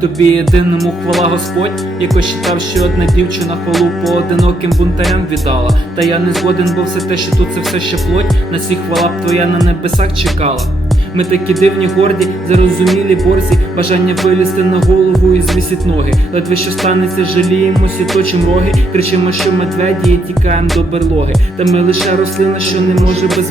Тобі єдиному хвала Господь, якось читав, що одна дівчина хвалу поодиноким бунтарям віддала. Та я не згоден, бо все те, що тут це все ще плоть, на всіх хвала б твоя на небесах чекала. Ми такі дивні, горді, зарозумілі борці, бажання вилізти на голову і звісить ноги. Ледве що станеться, жаліємося, точим роги, кричимо, що медведі і тікаємо до берлоги. Та ми лише рослина, що не може без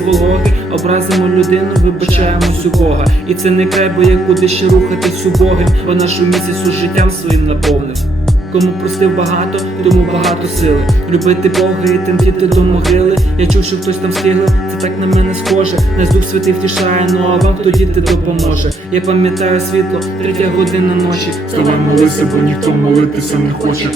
вологи. Образимо людину, вибачаємось у Бога. І це не край, бо як куди ще рухатись убогим, бо нашу місяцю життям своїм наповнив. Кому простив багато, тому багато сили. Любити Бога і тремтіти до могили. Я чув, що хтось там стигли, це так на мене схоже. Нас дух святий втішає, ну а вам тоді ти допоможе. Я пам'ятаю світло, третя година ночі. Вставай, молися, бо ніхто молитися не хоче.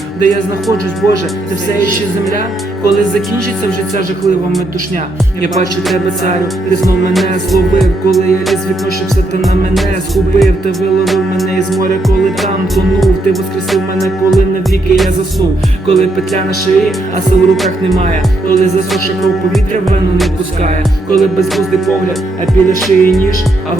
Де я знаходжусь, Боже, це все іще земля. Коли закінчиться вже ця жахлива метушня. Я бачу тебе, царю, ти знов мене зловив. Коли я ліз все ти на мене згубив. Ти виловив мене із моря, коли там тонув. Ти воскресив мене, коли навіки я заснув. Коли петля на шиї, а сил в руках немає. Коли засоша кров повітря вену не пускає. Коли безглуздий погляд, а біля шиї ніж, а в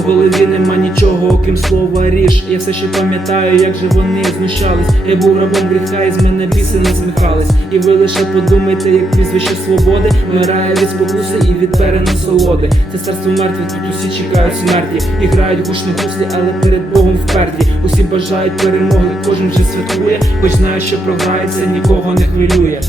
голові нема нічого, окрім слова ріж. Я все ще пам'ятаю, як же вони знущались. Я був рабом гріха, і з мене біси насміхались. І ви лише подумайте, як прізвище свободи вмирає від спокуси і від перенасолоди. Це царство мертвих, тут усі чекають смерті. І грають гучні гуслі, але перед Богом вперті. Усі бажають перемоги, кожен вже святкує, хоч знає, що програється, нікого не хвилює.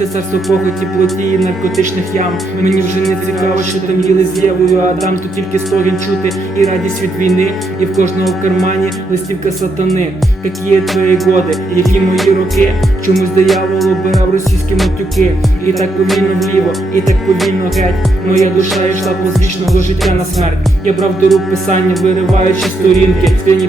Це царство похоті, плоті і наркотичних ям. Мені вже не цікаво, що там їли з Євою Адам. Тут тільки стогін чути і радість від війни, і в кожного в кармані листівка сатани. Такі є твої годи, які мої роки. Чомусь диявол обирав російські матюки. І так повільно вліво, і так повільно геть. Моя душа йшла по вічного життя на смерть. Я брав до рук писання, вириваючи сторінки. Скляні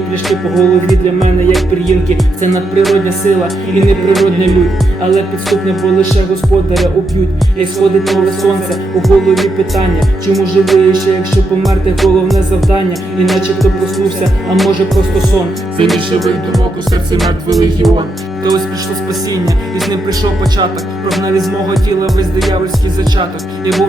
пляшки по голові для мене, як приїнки. Це надприродня сила і неприродня лють. Але підступне, бо лише господаря уб'ють. Як сходить нове сонце, у голові питання. Чому живий ще, якщо померти головне завдання? І начебто проснувся, а може просто сон. Замість живих думок у серці мертвий легіон. Та ось прийшло спасіння, і з ним прийшов початок. Прогнав із мого тіла весь диявольський зачаток. Я був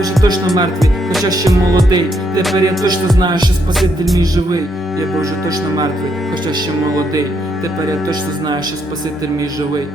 вже точно мертвий, хоча ще молодий. Тепер я точно знаю, що Спаситель мій живий. Я був вже точно мертвий, хоча ще молодий. Тепер я точно знаю, що Спаситель мій живий.